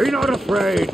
Be not afraid.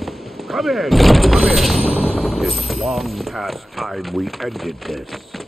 Come in, come in. It's long past time we ended this.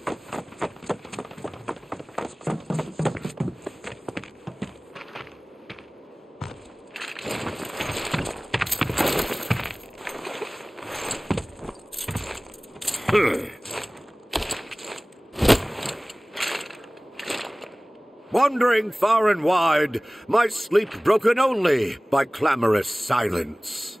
Wandering far and wide, my sleep broken only by clamorous silence.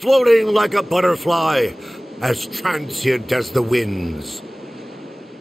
Floating like a butterfly, as transient as the winds.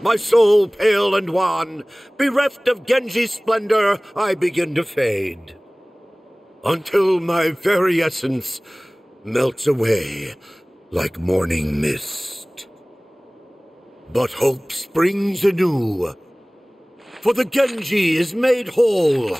My soul pale and wan, bereft of Genji's splendor, I begin to fade. Until my very essence melts away like morning mist. But hope springs anew for the Genji is made whole,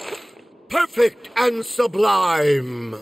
perfect and sublime.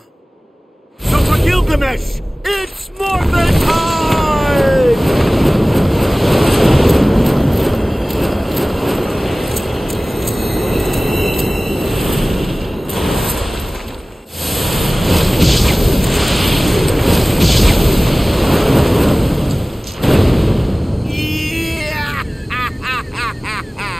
So for Gilgamesh, it's Morphin time!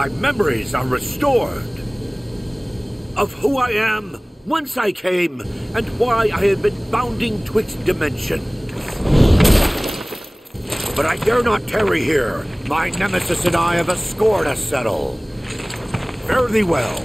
My memories are restored. Of who I am, whence I came, and why I have been bounding twixt dimensions. But I dare not tarry here. My nemesis and I have a score to settle. Fare thee well.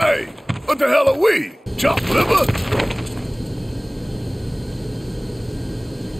Hey, what the hell are we? Chop liver?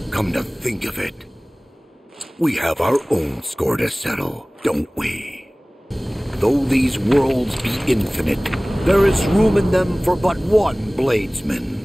Come to think of it, we have our own score to settle don't we? Though these worlds be infinite, there is room in them for but one bladesman.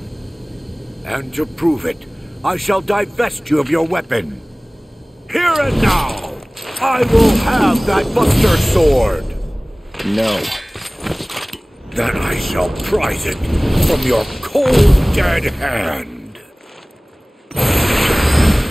And to prove it, I shall divest you of your weapon. Here and now, I will have that Buster Sword. No. Then I shall prize it from your cold, dead hand.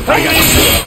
I got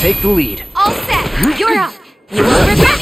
Take the lead. All set. You're up. You will regret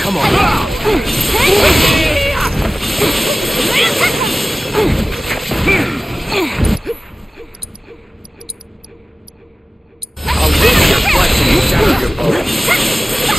Come on. Ah!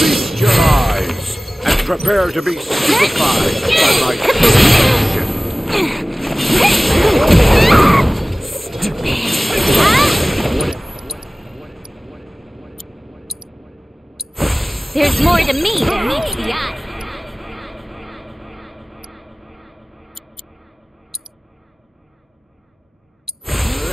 Feast your eyes and prepare to be stupefied by my destruction. There's more to me than meets the eye.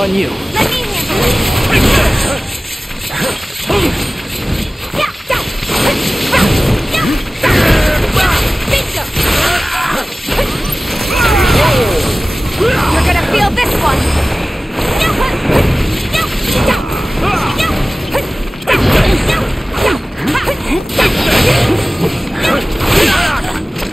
On you.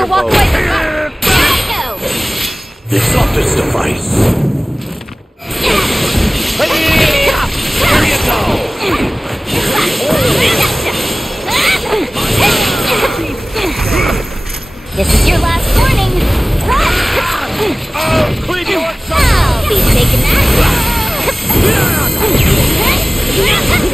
Don't shatter think your you'll walk away from that. Here go. This ought to suffice. Here you go! This is your last warning. I'll clean you up I'll be taking that.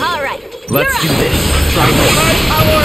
All right. Let's do this. Try this.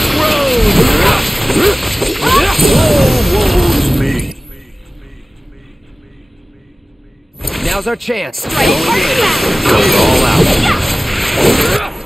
My power grows! Oh, woe's me. Now's our chance. Strike hard Go all out.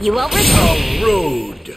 You won't receive. How rude.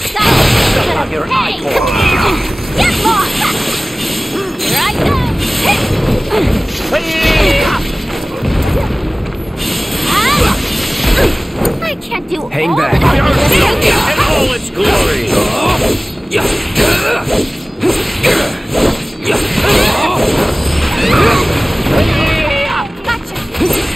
Stop. on your hey. eye Get lost. Here I go. I can't do Hang all back. In all its glory.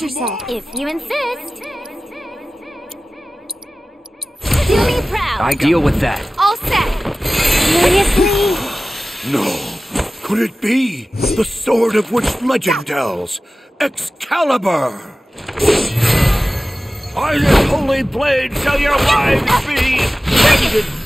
This. Yourself. If you insist. Do me proud. I deal with that. All set. Seriously? No. Could it be the sword of which legend tells? Excalibur! By this holy blade shall your lives be ended.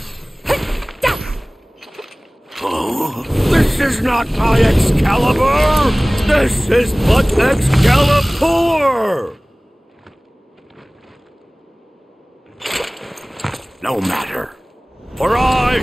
This is not my Excalibur! This is but Excalibur! No matter. For I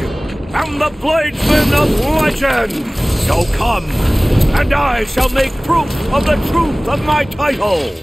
am the bladesman of legend! So come, and I shall make proof of the truth of my title!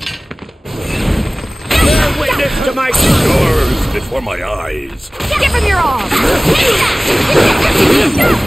Bear witness to my Yours before my eyes. Give him your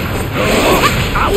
arm.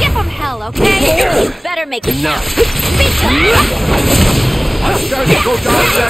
Give him hell, okay? Better make it Enough.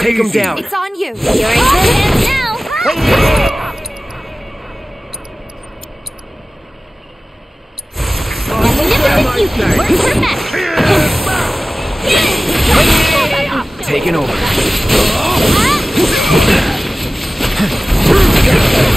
Take him down. It's on you. You're in good now. Magnificent you can work her magic. Taking over.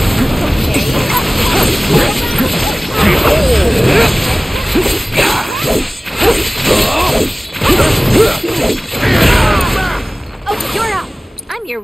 Oh, you're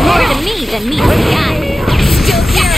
more to me than meets the eye. Still here.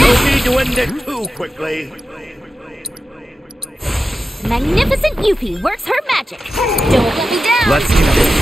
No need to end it too quickly. Magnificent Yuffie works her magic. Don't let me down. Let's do this.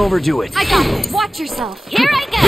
Don't overdo it. I got this. Watch yourself. Here I go.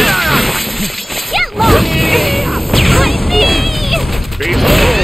Get lost. Me. Come on.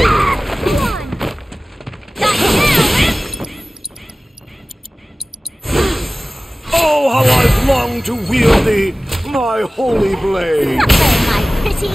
Oh, how I've longed to wield thee, my holy blade! my pretty.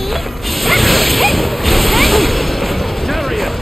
Chariot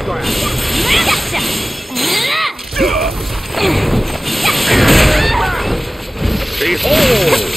Behold!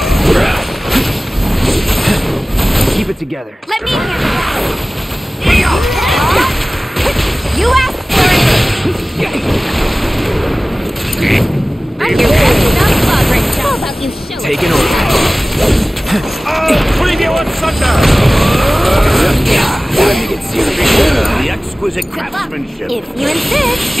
The exquisite craftsmanship. If you insist.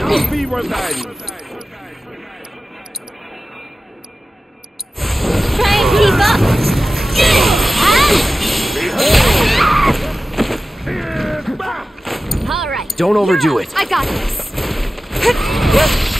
I'll be revenged. Try and keep up. All right. Don't overdo it. I got this.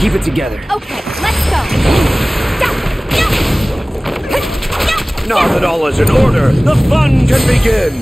Keep it together. Okay, let's go. Now that all is in order, the fun can begin!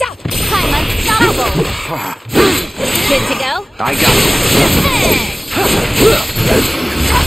I'm unstoppable. Good to go? I got it.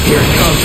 Here it comes.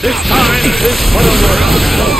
This time is for the world!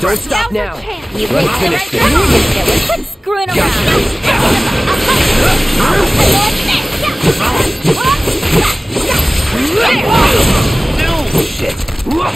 Don't stop now. You Let's finish right this. time. Quit screwing around. Shit. Not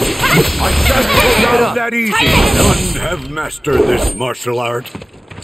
that easy. None have mastered this martial art.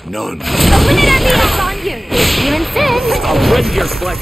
None. Open it up, it's on you. You insist. I'll rend your flesh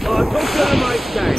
Uh, don't get on my tank.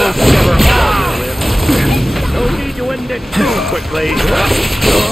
kind. No need to end it too quickly.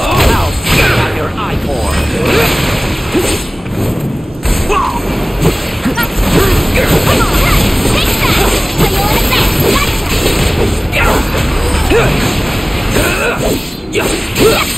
I'll out your core.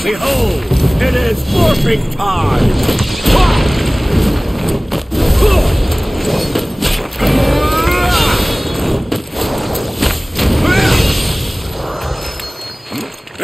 Behold, it is morphing time.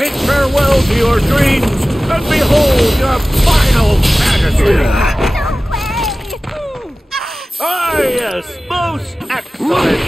Bid farewell to your dreams, and behold your final fantasy! Ah, yes, most excellent!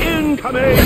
Incoming!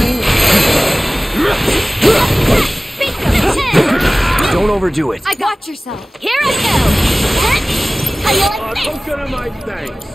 Don't overdo it. I got yourself. Here I go. How you like this? don't get on my thanks.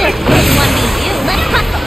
Ugh, doesn't want to be you. Let's hustle.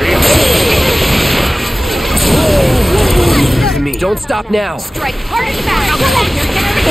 To me. Don't stop now. Strike hard and fast. You're gonna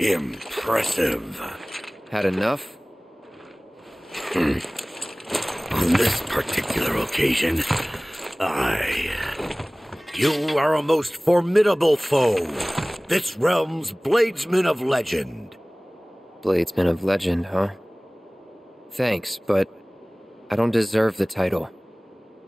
Impressive. Had enough? On this particular occasion, I. You are a most formidable foe. This realm's bladesman of legend. Bladesman of Legend, huh? Thanks, but I don't deserve the title.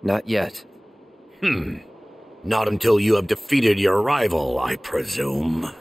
Not yet. Hmm. Not until you have defeated your rival, I presume.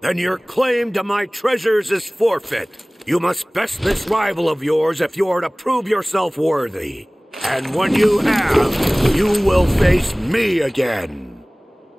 Then your claim to my treasures is forfeit. You must best this rival of yours if you are to prove yourself worthy. And when you have, you will face me again.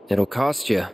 It'll cost you.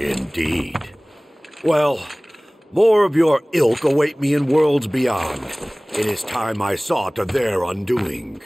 Indeed. Well, more of your ilk await me in worlds beyond. It is time I saw to their undoing.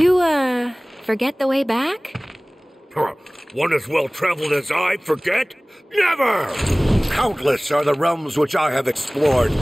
You, uh, forget the way back? Huh. One as well traveled as I forget? Never! Countless are the realms which I have explored.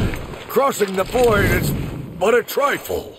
Crossing the void is but a trifle.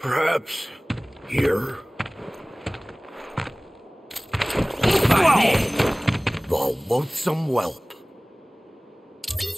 Perhaps here? The loathsome whelp.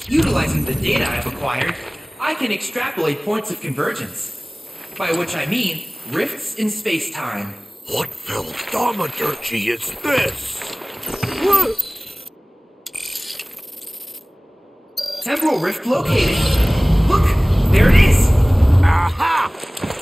Utilizing the data I've acquired, I can extrapolate points of convergence. By which I mean rifts in space-time. What thaumaturgy is this? Temporal rift located. Look, there it is. Aha!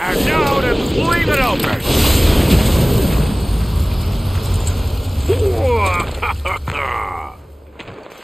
And now to leave it open!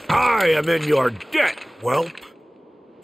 I am in your debt, whelp.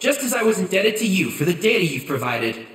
Just as I was indebted to you for the data you've provided.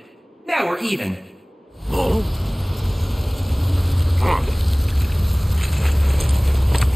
Now we're even. Huh? Huh.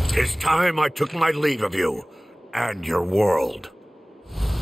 Tis time I took my leave of you and your world.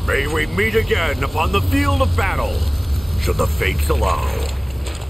May we meet again upon the field of battle. Should the fates allow,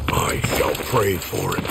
I shall pray for it.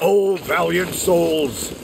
O valiant souls,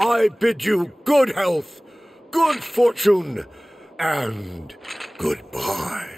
I bid you good health, good fortune, and goodbye.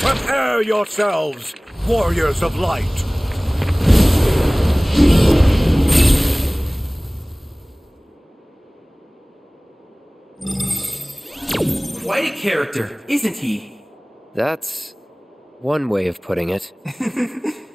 Prepare yourselves, warriors of light. Quite a character, isn't he? That's one way of putting it.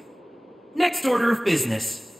Next order of business.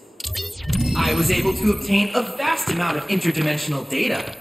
I was able to obtain a vast amount of interdimensional data,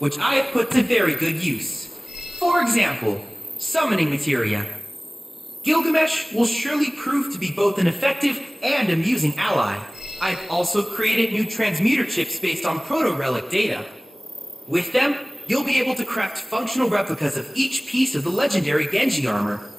which I have put to very good use. For example, summoning materia. Gilgamesh will surely prove to be both an effective and amusing ally. I've also created new transmuter chips based on proto-relic data. With them, you'll be able to craft functional replicas of each piece of the legendary Genji armor.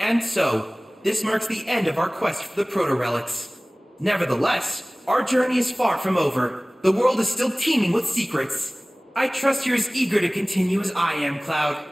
And so, this marks the end of our quest for the proto-relics. Nevertheless, our journey is far from over. The world is still teeming with secrets. I trust you're as eager to continue as I am, Cloud.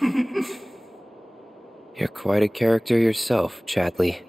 You're quite a character yourself, Chadley.